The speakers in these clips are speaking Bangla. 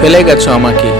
ফেলে গেছো আমাকে।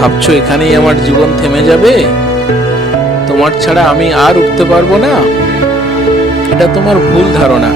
ভাবছ এখানেই আমার জীবন থেমে যাবে? তোমার ছাড়া আমি আর উঠতে পারব না। এটা তোমার ভুল ধারণা।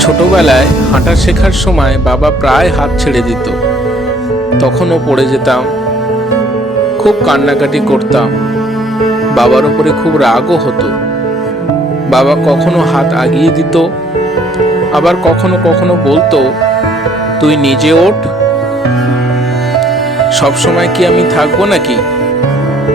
ছোটবেলায় হাঁটা শেখার সময় বাবা প্রায় হাত ছেড়ে দিত। তখনও পড়ে যেতাম। খুব কান্নাকাটি করতাম। বাবার উপরে খুব রাগও হতো। বাবা কখনো হাত আগিয়ে দিত, আবার কখনো কখনো বলতো, তুই নিজে ওঠ সব সময় কি আমি থাকব নাকি?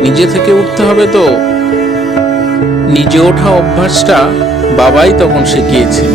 নিজে থেকে উঠতে হবে তো। নিজে ওঠা অভ্যাসটা বাবাই তখন শিখিয়েছে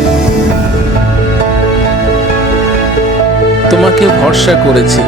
তোমাকে ভরসা করেছি,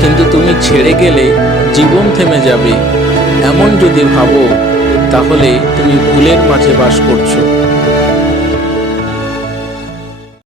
কিন্তু তুমি ছেড়ে গেলে জীবন থেমে যাবে। এমন যদি ভাবো, তাহলে তুমি ভুলের মাঝে বাস করছ।